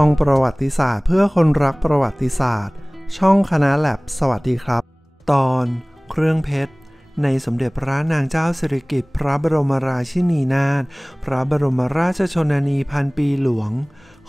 ช่องประวัติศาสตร์ เพื่อคนรักประวัติศาสตร์ ช่องคณะแลบสวัสดีครับ ตอนเครื่องเพชร ในสมเด็จพระนางเจ้าสิริกิติ์พระบรมราชินีนาถพระบรมราชชนนีพันปีหลวง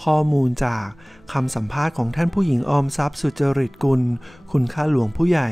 ข้อมูลจากคำสัมภาษณ์ของท่านผู้หญิงออมทรัพย์สุจริตกุล คุณข้าหลวงผู้ใหญ่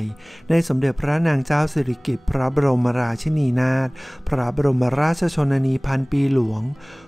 ในสมเด็จพระนางเจ้าสิริกิติ์พระบรมราชินีนาถพระบรมราชชนนีพันปีหลวง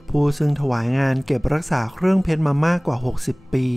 ผู้ซึ่งถวายงานเก็บรักษาเครื่องเพชรมามากกว่า 60 ปี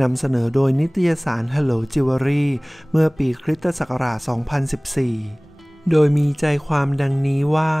นำเสนอโดยนิตยสาร Hello Jewelry เมื่อปีคริสตศักราช 2014 โดยมีใจความดังนี้ว่า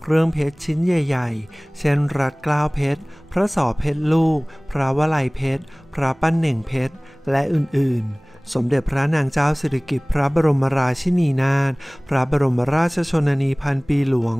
เครื่องเพชรชิ้นใหญ่ ๆ เช่นรัดกล้าวเพชร พระสอเพชรลูก พระวลัยเพชร พระปั้นเหน่งเพชร และอื่น ๆสมเด็จพระนางเจ้าสิริกิติ์พระบรมราชินีนาถ พระบรมราชชนนีพันปีหลวง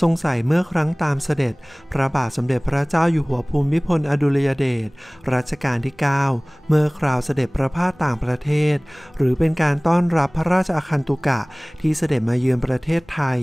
ทรงใส่เมื่อครั้งตามเสด็จ พระบาทสมเด็จพระเจ้าอยู่หัวภูมิพลอดุลยเดช รัชกาลที่ 9 เมื่อคราวเสด็จประพาสต่างประเทศ หรือเป็นการต้อนรับพระราชอาคันตุกะที่เสด็จมาเยือนประเทศไทย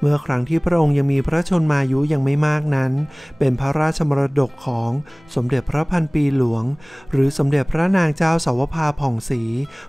เมื่อครั้งที่พระองค์ยังมีพระชนมายุยังไม่มากนั้น เป็นพระราชมรดกของสมเด็จพระพันปีหลวง หรือสมเด็จพระนางเจ้าสาวภาผ่องศรี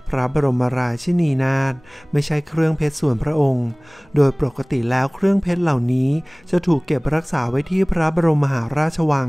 พระบรมราชินีนาถไม่ใช่เครื่องเพชรส่วนพระองค์ โดยปกติแล้วเครื่องเพชรเหล่านี้จะถูกเก็บรักษาไว้ที่พระบรมมหาราชวัง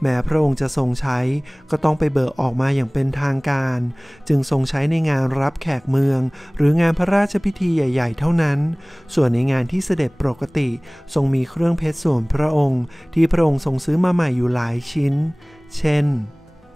แม้พระองค์จะทรงใช้ ก็ต้องไปเบิกออกมาอย่างเป็นทางการ จึงทรงใช้ในงานรับแขกเมือง หรืองานพระราชพิธีใหญ่ๆ เท่านั้น ส่วนในงานที่เสด็จปกติ ทรงมีเครื่องเพชรส่วนพระองค์ ที่พระองค์ทรงซื้อมาใหม่อยู่หลายายชิ้น เช่น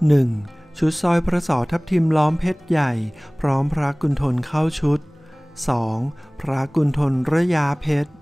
1. ชุดสร้อยพระสอทับทิมล้อมเพชรใหญ่ พร้อมพระกุณฑลเข้าชุด 2. พระกุณฑลระยาเพชร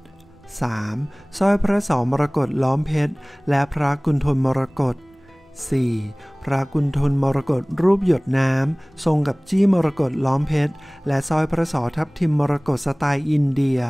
3. สร้อยพระสอมรกตล้อมเพชร และพระกุณฑลมรกต 4. พระกุณฑลมรกตรูปหยดน้ำ ทรงกับจี้มรกตล้อมเพชร และสร้อยพระสอทับทิมมรกตสไตล์อินเดีย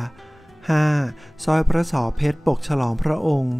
5. สร้อยพระสอเพชรปกฉลองพระองค์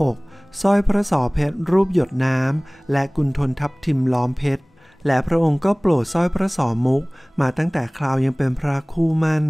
6. สร้อยพระสอเพชรรูปหยดน้ำและกุนทนทับทิมล้อมเพชร และพระองค์ก็โปรดสร้อยพระสอมุกมาตั้งแต่คราวยังเป็นพระคู่มั่น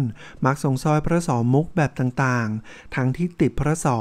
มักทรงสร้อยพระสอมุกแบบต่างๆ ทั้งที่ติดพระสอ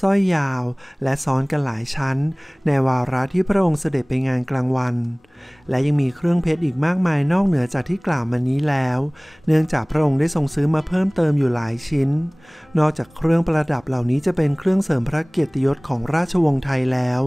สร้อยยาว และซ้อนกันหลายชั้น ในวาระที่พระองค์เสด็จไปงานกลางวัน และยังมีเครื่องเพชรอีกมากมายนอกเหนือจากที่กล่าวมานี้แล้ว เนื่องจากพระองค์ได้ทรงซื้อมาเพิ่มเติมอยู่หลายชิ้น นอกจากเครื่องประดับเหล่านี้จะเป็นเครื่องเสริมพระเกียรติยศของราชวงศ์ไทยแล้ว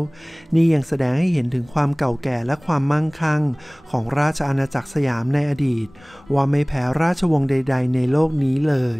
นี่ยังแสดงให้เห็นถึงความเก่าแก่และความมั่งคั่งของราชอาณาจักรสยามในอดีต ว่าไม่แพ้ราชวงศ์ใด ๆ ในโลกนี้เลย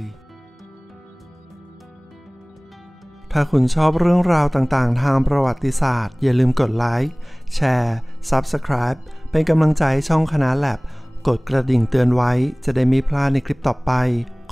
ถ้าคุณชอบเรื่องราวต่างๆ ทางประวัติศาสตร์ อย่าลืมกดไลค์แชร์ Subscribe เป็นกำลังใจช่องคณะแลบกดกระดิ่งเตือนไว้จะได้ไม่พลาดในคลิปต่อไป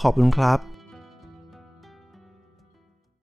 ขอบคุณครับ